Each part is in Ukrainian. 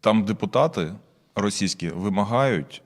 Там депутати російські вимагають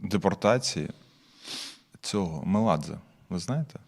депортації цього Меладзе. Ви знаєте?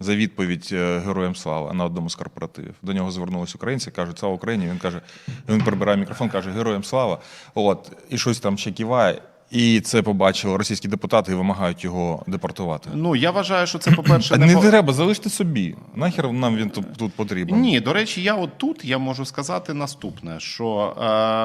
За відповідь е, Героям слава на одному з корпоративів. До нього звернулись українці, кажуть, слава Україні. Він каже, він прибирає мікрофон, каже, Героям слава. От, і щось там ще киває. І це побачили російські депутати і вимагають його депортувати. Ну я вважаю, що це, по-перше, не не треба, залиште собі. Нахер нам він тут, тут потрібен? Ні, до речі, я от тут я можу сказати наступне: що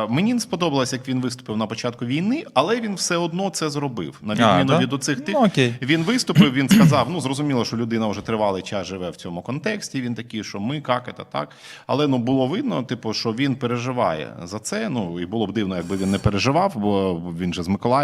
е, мені не сподобалось, як він виступив на початку війни, але він все одно це зробив. На відміну від оцих тих, Ну, окей. він виступив, він сказав: ну зрозуміло, що людина вже тривалий час живе в цьому контексті. Він такий, що ми як це так. Але ну було видно, типу, що він переживає за це. Ну і було б дивно, якби він не переживав, бо він же з Миколаєва.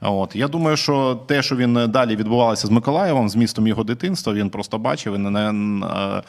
От я думаю, що те, що він далі відбувалося з Миколаєвом, з містом його дитинства, він просто бачив і не е,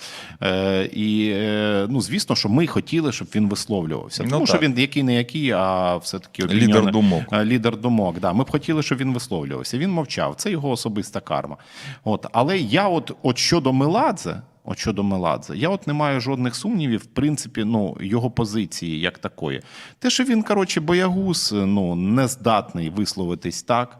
е, і е, ну звісно, що ми хотіли, щоб він висловлювався. Ну, Тому що він який не який, а все таки Лідер думок. Лідер думок, да. Ми б хотіли, щоб він висловлювався. Він мовчав. Це його особиста карма. От, але я, от, от щодо Меладзе, от щодо Меладзе, я от не маю жодних сумнівів, в принципі, ну, його позиції як такої. Те, що він, коротше, боягуз, ну, не здатний висловитись так,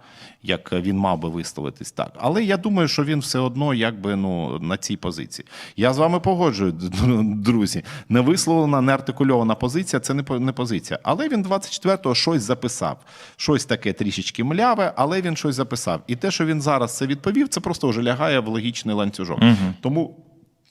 як він мав би висловитись так. Але я думаю, що він все одно якби ну, на цій позиції. Я з вами погоджую, друзі. Не висловлена, не артикульована позиція це не позиція. Але він 24-го щось записав. Щось таке трішечки мляве, але він щось записав. І те, що він зараз це відповів, це просто вже лягає в логічний ланцюжок. Тому.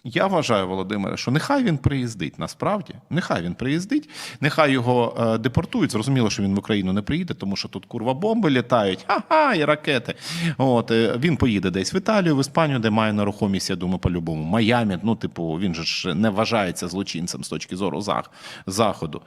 Я вважаю, Володимире, що нехай він приїздить насправді. Нехай він приїздить, нехай його е, депортують. Зрозуміло, що він в Україну не приїде, тому що тут курва бомби літають, ха-ха, і ракети. От е, він поїде десь в Італію, в Іспанію, де має нерухомість, я думаю, по-любому. Майамі, ну, типу, він же ж не вважається злочинцем з точки зору зах- заходу.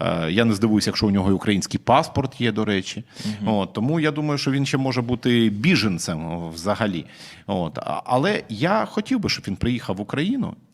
Е, я не здивуюся, якщо у нього і український паспорт є, до речі. От, тому я думаю, що він ще може бути біженцем взагалі. От, але я хотів би, щоб він приїхав в Україну,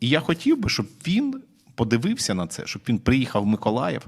і я хотів би, щоб він подивився на це, щоб він приїхав в Миколаїв,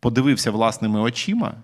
подивився власними очима.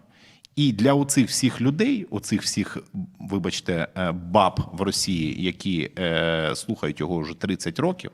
І для оцих всіх людей, оцих всіх, вибачте, е, баб в Росії, які е, слухають його вже 30 років,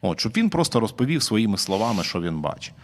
от, щоб він просто розповів своїми словами, що він бачить.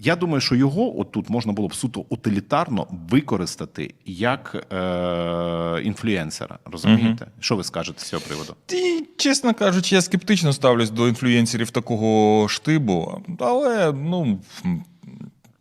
Я думаю, що його отут можна було б суто утилітарно використати як е, інфлюенсера. Розумієте? Що ви скажете з цього приводу? І, чесно кажучи, я скептично ставлюсь до інфлюєнсерів такого штибу, але ну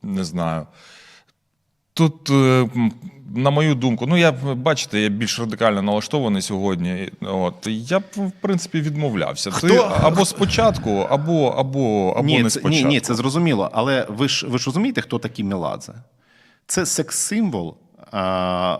не знаю. Тут, е, на мою думку, ну я бачите, я більш радикально налаштований сьогодні. От я б в принципі відмовлявся. Ти або спочатку, або або або ні, не спочатку. ні, ні, це зрозуміло. Але ви ж ви ж розумієте, хто такий Меладзе? Це секс-символ е,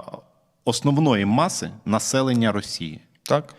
основної маси населення Росії. так.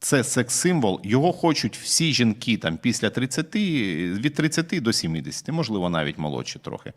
Це секс-символ. Його хочуть всі жінки там після 30, від 30 до 70, можливо, навіть молодші трохи.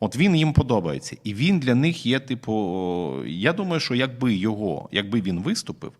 От він їм подобається. І він для них є, типу, я думаю, що якби його, якби він виступив,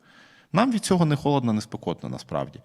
нам від цього не холодно, не спекотно, насправді.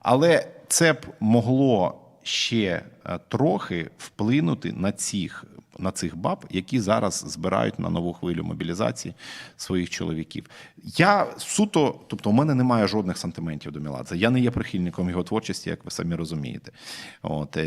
Але це б могло ще е, трохи вплинути на цих, на цих баб, які зараз збирають на нову хвилю мобілізації своїх чоловіків. Я суто, тобто, у мене немає жодних сантиментів до Міладзе. Я не є прихильником його творчості, як ви самі розумієте. От, е,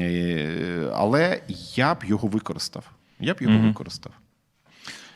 е, але я б його використав. Я б його використав.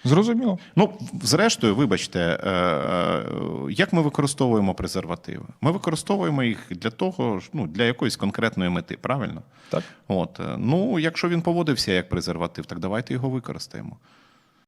Зрозуміло. Ну, зрештою, вибачте, е, е, як ми використовуємо презервативи? Ми використовуємо їх для того, ну, для якоїсь конкретної мети, правильно? Так. От, е, ну, якщо він поводився як презерватив, так давайте його використаємо.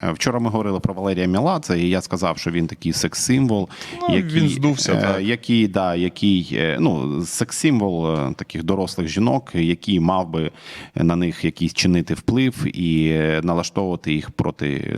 Е, Вчора ми говорили про Валерія Меладзе, і я сказав, що він такий секс-символ, Ну, він здувся, е, так. який, да, який е, ну, секс-символ таких дорослих жінок, який мав би на них якийсь чинити вплив і налаштовувати їх проти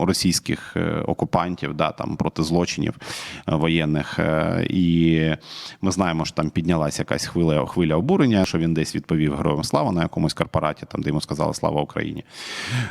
російських окупантів, да, там, проти злочинів воєнних. І ми знаємо, що там піднялася якась хвиля, хвиля обурення, що він десь відповів Героям слава на якомусь корпораті, там, де йому сказали Слава Україні.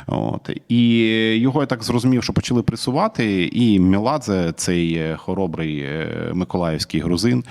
От. І його я так зрозумів, що почали пресувати, і Меладзе, цей е, хоробрий е, миколаївський грузин,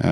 е,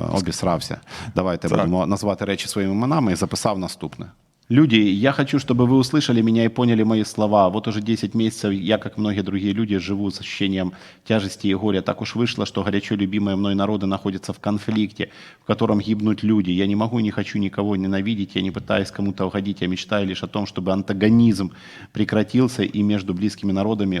обісрався. Давайте Так. будемо назвати речі своїми іменами і записав наступне. Люди, я хочу, чтобы вы услышали меня и поняли мои слова. Вот уже 10 месяцев я, как многие другие люди, живу с ощущением тяжести и горя. Так уж вышло, что горячо любимые мной народы находятся в конфликте, в котором гибнут люди. Я не могу и не хочу никого ненавидеть, я не пытаюсь кому-то угодить, я мечтаю лишь о том, чтобы антагонизм прекратился и между близкими народами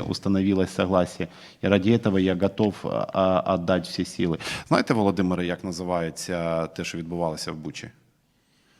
установилось согласие. И ради этого я готов а, а, отдать всі сили. Знаєте, Володимире, як називається те, що відбувалося в Бучі?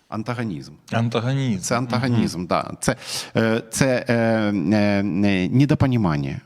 Антагонізм. Антагонізм. Це антагонізм, да. Це, е, це е, е, е, недопонімання.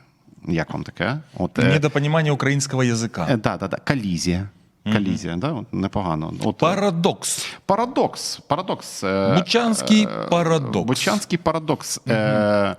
Як вам таке? От, е, Недопонімання українського е, язика. да, да, да. Колізія. Колізія, да? От, непогано. От, Парадокс. Парадокс. Парадокс. е, Бучанський е, парадокс. Бучанський парадокс. Е,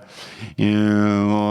е,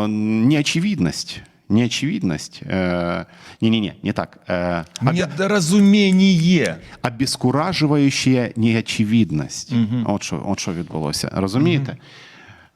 неочевидность. Неочевидность. Е, не-не-не, не так. Э, Недоразумение. Обескураживающая неочевидность. Угу. От, що, от що відбулося. Розумієте?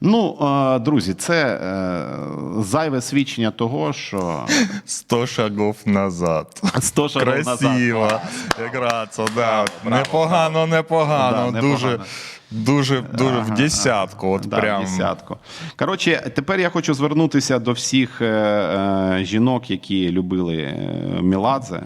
Ну, друзі, це е, зайве свідчення того, що 100 шагов назад. 100 шагів Красиво. назад. Якраз, да. непогано, непогано. Да, дуже, непогано. дуже, дуже в десятку. От Да, прям. десятку. Коротше, тепер я хочу звернутися до всіх е, е, жінок, які любили Міладзе.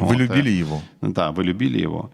Ви от, любили його? Так, ви любили його.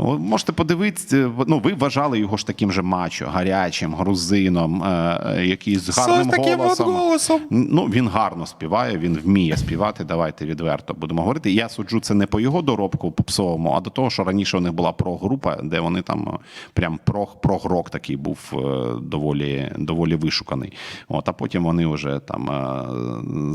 Можете подивитися, ну ви вважали його ж таким же мачо, гарячим, грузином, е, е, який з гарним З таким от голосом. голосом. Ну, він гарно співає, він вміє співати. Давайте відверто будемо говорити. Я суджу це не по його доробку попсовому, а до того, що раніше у них була прогрупа, де вони там е, прям прог, прогрок такий був е, доволі, доволі вишуканий. От, а потім вони вже там е,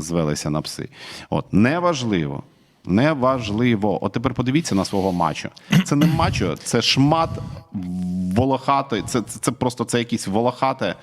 звелися на пси. От, неважливо. Неважливо. От тепер подивіться на свого мачо. Це не мачо, це шмат волохатої. Це, це, це просто це якийсь волохате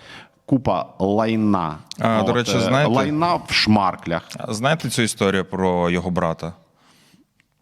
купа лайна. А, до речі, е, знаєте- лайна в шмарклях. Знаєте цю історію про його брата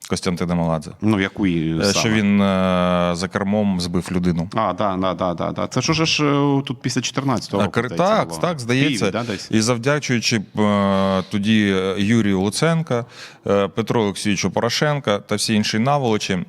Костянтина Маладзе? Ну, яку і Е, саме? Що він е, за кермом збив людину. А, да, да, да, да, да. Це ж уже ж е, тут після 14-го року. здається, так, було. так, здається. Києві, да, десь? І завдячуючи е, тоді Юрію Луценка, е, Петру Олексійовичу Порошенка та всі інші наволочі.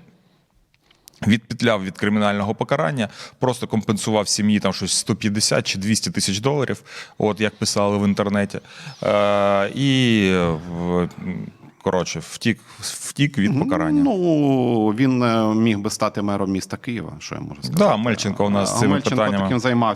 Відпетляв від кримінального покарання, просто компенсував сім'ї там щось 150 чи 200 тисяч доларів, от як писали в інтернеті. Е, і коротше, втік, втік від покарання. Ну, він е, міг би стати мером міста Києва, що я можу сказати. Да, Мельченко у нас А цими Мельченко питаннями. таким займався.